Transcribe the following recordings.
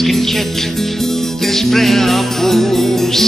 încet înspre apus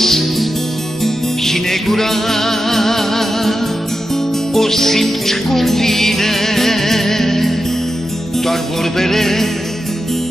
și negura o simt cum vine. Doar vorbele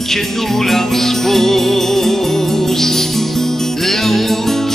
ce nu le-am spus. Le aud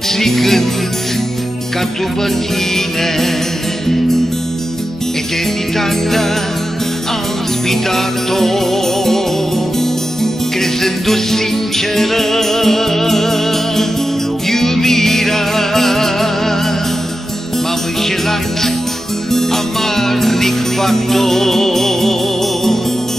strigând ca după tine. Eternitatea am spitat-o crezându sinceră iubirea m-am înșelat amarnic factor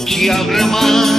și am rămas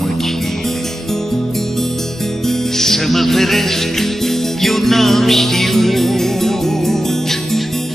amăgire. Să mă feresc, eu n-am știut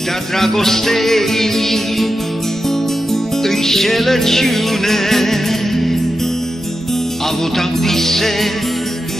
Dar dragostei înșelăciune Avut am vise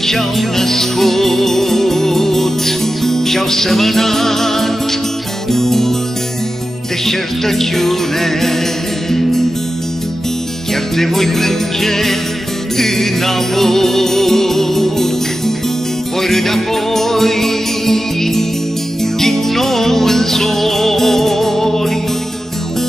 ce-au născut Și-au semănat deșertăciune Iar te voi plânge în aurg Voi râde apoi din nou în zori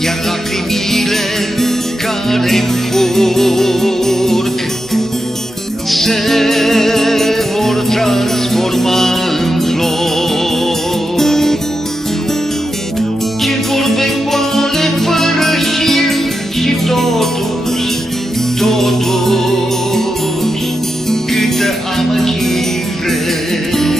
Iar lacrimile care furg Se amăgire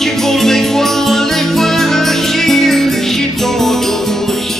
Ce vorbe goale fără șir și totuși,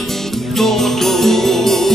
totuși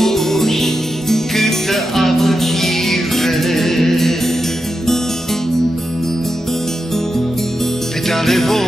câtă amăgire. Petale vor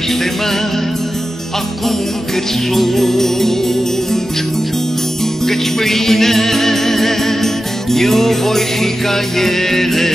Iubește-mă acum cât sunt. Căci mâine eu voi fi ca ele.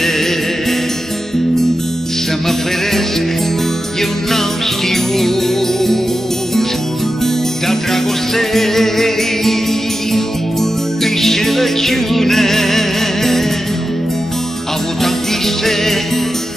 Să mă feresc eu n-am știut Dar dragostei înșelăciune Avut am vise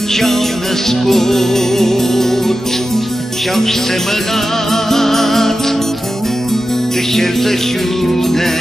ce-au născut Și-au semănat deșertăciune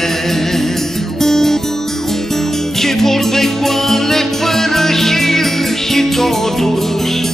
Ce vorbe goale fără șir și totuși,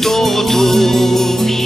totuși